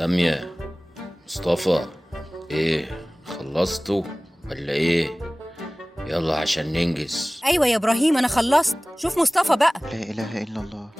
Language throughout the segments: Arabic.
سامية مصطفى. إيه خلصتوا ولا إيه؟ يلا عشان ننجز. أيوه يا إبراهيم أنا خلصت. شوف مصطفى بقى. لا إله إلا الله.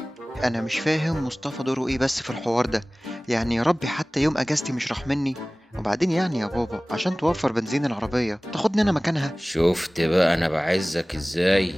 أنا مش فاهم مصطفى دوره إيه بس في الحوار ده. يعني يا ربي حتى يوم أجازتي مش راح مني. وبعدين يعني يا بابا عشان توفر بنزين العربية تاخدني أنا مكانها. شفت بقى أنا بعزك إزاي؟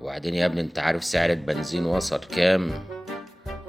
وبعدين يا ابني أنت عارف سعر البنزين وصل كام؟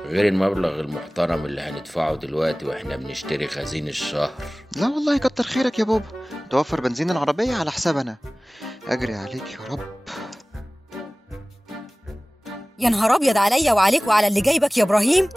غير المبلغ المحترم اللي هندفعه دلوقتي وإحنا بنشتري خزين الشهر. لا والله كتر خيرك يا بابا. توفر بنزين العربية على حساب أنا أجري عليك يا رب. يا نهار أبيض عليا وعليك وعلى اللي جايبك يا إبراهيم.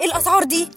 إيه الأسعار دي؟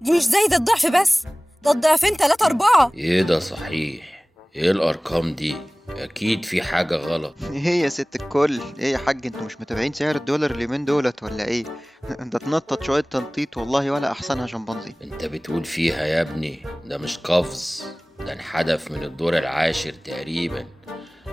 دي مش زايده الضعف بس. ده الضعفين تلاتة أربعة. إيه ده صحيح؟ إيه الأرقام دي؟ أكيد في حاجة غلط. إيه يا ست الكل. إيه يا حاج أنتوا مش متابعين سعر الدولار اليومين دولت ولا إيه؟ ده اتنطط شوية تنطيط والله ولا أحسنها شمبانزي أنت بتقول فيها يا ابني؟ ده مش قفز. ده انحدف من الدور العاشر تقريبا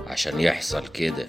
عشان يحصل كده.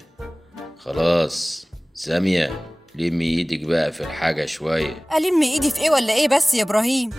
خلاص سامية لمي إيدك بقى في الحاجة شوية. ألم إيدي في إيه ولا إيه بس يا إبراهيم؟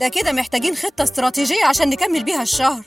ده كده محتاجين خطة استراتيجية عشان نكمل بيها الشهر.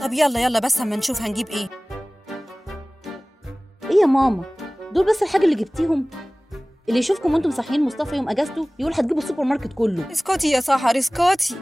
طب يلا يلا بس اما نشوف هنجيب إيه. إيه يا ماما؟ دول بس الحاجة اللي جبتيهم؟ اللي يشوفكم وأنتم صاحيين مصطفى يوم أجازته يقول هتجيبوا السوبر ماركت كله. اسكتي يا سحر اسكتي.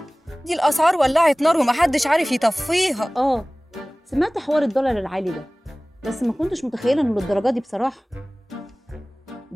دي الأسعار ولعت نار ومحدش عارف يطفيها. آه سمعت حوار الدولار العالي ده بس ما كنتش متخيلة إنه للدرجة دي بصراحة.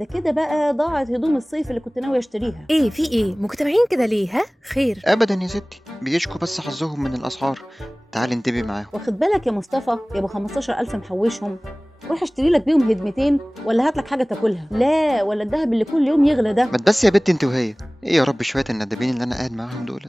ده كده بقى ضاعت هدوم الصيف اللي كنت ناويه اشتريها. إيه في إيه؟ مجتمعين كده ليه؟ ها؟ خير. أبدا يا ستي. بيشكوا بس حظهم من الأسعار. تعالي انتبهي معاهم. واخد بالك يا مصطفى؟ يا ابو 15000 محوشهم. روح اشتري لك بيهم هدمتين ولا هات لك حاجة تاكلها. لا ولا الدهب اللي كل يوم يغلى ده. ما تبس يا بت انت وهي. إيه يا رب شوية الندبين اللي أنا قاعد معاهم دول؟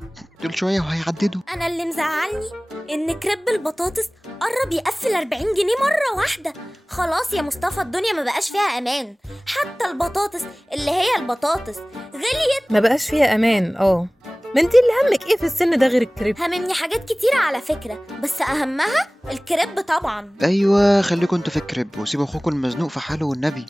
دول شوية وهيعددوا. أنا اللي مزعلني إن كريب البطاطس قرب يقفل 40 جنيه مرة واحدة. خلاص يا مصطفى الدنيا ما بقاش فيها أمان. حتى البطاطس اللي هي البطاطس غليت. ما بقاش فيها أمان آه. ما انت اللي همك إيه في السن ده غير الكريب؟ هممني حاجات كتيرة على فكرة بس أهمها الكريب طبعا. أيوة خليكوا أنتوا في الكريب وسيبوا أخوكوا المزنوق في حاله والنبي.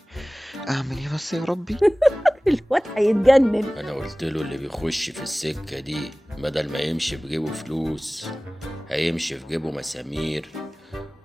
أعمل إيه بس يا ربي. الواد هيتجنن أنا قلت له اللي بيخش في السكة دي بدل ما يمشي في جيبه فلوس هيمشي في جيبه مسامير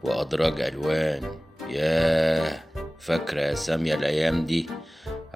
وأدراج ألوان. ياه فاكرة يا سامية الأيام دي؟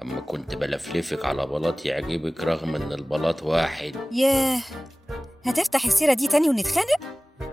أما كنت بلفلفك على بلاط يعجبك رغم إن البلاط واحد. ياه هتفتح السيرة دي تاني ونتخانق؟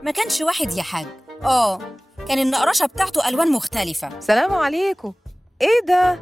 ما كانش واحد يا حاج. آه كان النقرشة بتاعته ألوان مختلفة. سلام عليكم. إيه ده؟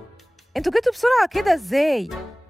أنتوا جيتوا بسرعة كده إزاي؟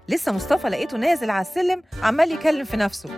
لسه مصطفى لقيته نازل على السلم عمال يكلم في نفسه.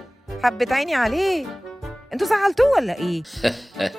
حبت عيني عليه. أنتوا زعلتوه ولا إيه؟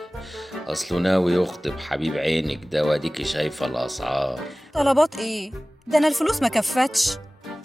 أصله ناوي يخطب حبيب عينك ده وأديكي شايفة الأسعار. طلبات إيه؟ ده أنا الفلوس ما كفتش.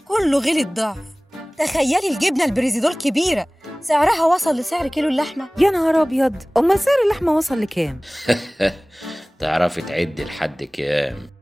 كله غلي الضعف. تخيلي الجبنة البريزيدول كبيرة سعرها وصل لسعر كيلو اللحمة. يا نهار أبيض. أمال سعر اللحمة وصل لكام؟ تعرفي تعدي لحد كام؟